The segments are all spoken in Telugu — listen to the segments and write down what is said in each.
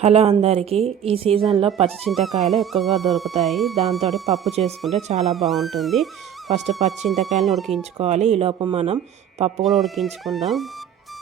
హలో అందరికీ ఈ సీజన్లో పచ్చి చింతకాయలు ఎక్కువగా దొరుకుతాయి. దాంతో పప్పు చేసుకుంటే చాలా బాగుంటుంది. ఫస్ట్ పచ్చి చింతకాయలను ఉడికించుకోవాలి. ఈ మనం పప్పు కూడా ఉడికించుకుందాం.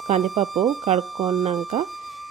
కందిపప్పు కడుక్కున్నాక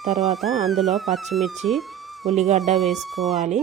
తర్వాత అందులో పచ్చిమిర్చి ఉల్లిగడ్డ వేసుకోవాలి.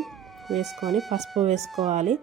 వేసుకొని పసుపు వేసుకోవాలి.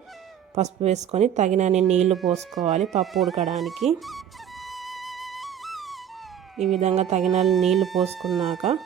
పసుపు వేసుకొని తగినన్ని నీళ్ళు పోసుకోవాలి పప్పు ఉడకడానికి. ఈ విధంగా తగిన నీళ్ళు పోసుకున్నాక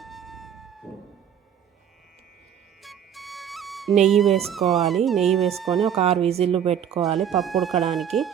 నెయ్యి వేసుకోవాలి. నెయ్యి వేసుకొని ఒక ఆరు విజిల్లు పెట్టుకోవాలి పప్పు ఉడకడానికి.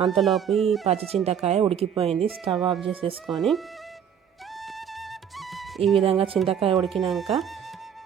అంతలోపు ఈ పచ్చి చింతకాయ ఉడికిపోయింది. స్టవ్ ఆఫ్ చేసేసుకొని ఈ విధంగా చింతకాయ ఉడికినాక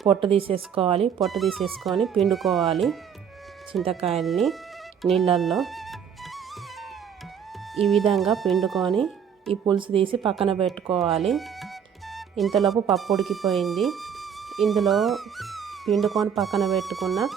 పొట్టు తీసేసుకోవాలి. పొట్టు తీసేసుకొని పిండుకోవాలి చింతకాయల్ని నీళ్ళల్లో. ఈ విధంగా పిండుకొని ఈ పులుసు తీసి పక్కన పెట్టుకోవాలి. ఇంతలోపు పప్పు ఉడికిపోయింది. ఇందులో పిండుకొని పక్కన పెట్టుకున్న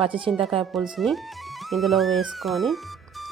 పచ్చి చింతకాయ పులుసుని ఇందులో వేసుకొని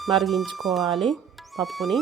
మరిగించుకోవాలి పప్పుని.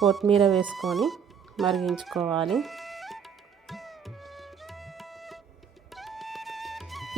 కొత్తిమీర వేసుకొని మరిగించుకోవాలి.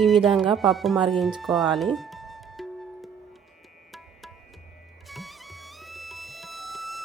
ఈ విధంగా పప్పు మరిగించుకోవాలి.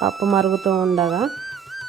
పప్పు మరుగుతూ ఉండగా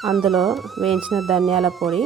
అందులో వేయించిన ధనియాల పొడి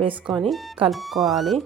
వేసుకొని కలుపుకోవాలి.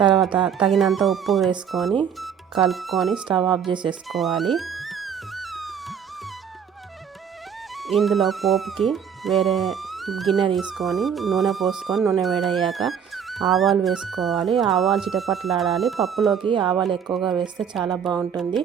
తర్వాత తగినంత ఉప్పు వేసుకొని కలుపుకొని స్టవ్ ఆఫ్ చేసేసుకోవాలి. ఇందులో పోపుకి వేరే గిన్నె తీసుకొని నూనె పోసుకొని నూనె వేడయ్యాక ఆవాలు వేసుకోవాలి. ఆవాలు చిటపట్లాడాలి. పప్పులోకి ఆవాలు ఎక్కువగా వేస్తే చాలా బాగుంటుంది.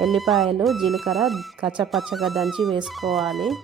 ఎల్లిపాయలు జీలకర్ర కచ్చపచ్చగా దంచి వేసుకోవాలి.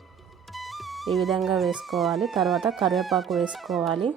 ఈ విధంగా వేసుకోవాలి. తర్వాత కరివేపాకు వేసుకోవాలి.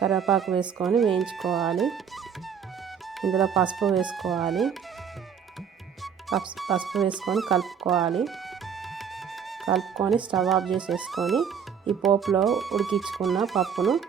కరివేపాకు వేసుకొని వేయించుకోవాలి. ఇందులో పసుపు వేసుకోవాలి. పసుపు వేసుకొని కలుపుకోవాలి. కలుపుకొని స్టవ్ ఆఫ్ చేసేసుకొని ఈ పోపులో ఉడికించుకున్న పప్పును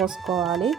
పోసుకోవాలి.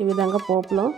ఈ విధంగా పోపులో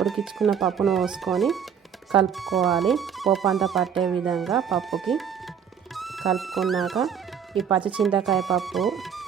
ఉడికించుకున్న పప్పును పోసుకొని కలుపుకోవాలి. పోపు అంతా పట్టే విధంగా పప్పుకి కలుపుకున్నాక ఈ పచ్చి చింతకాయ పప్పు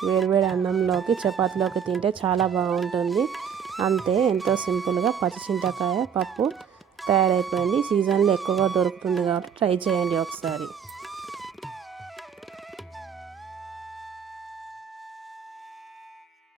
వేడివేడి అన్నంలోకి చపాతీలోకి తింటే చాలా బాగుంటుంది. అంతే ఎంతో సింపుల్గా పచ్చి చింతకాయ పప్పు తయారైపోయింది. సీజన్లో ఎక్కువగా దొరుకుతుంది కాబట్టి ట్రై చేయండి ఒకసారి.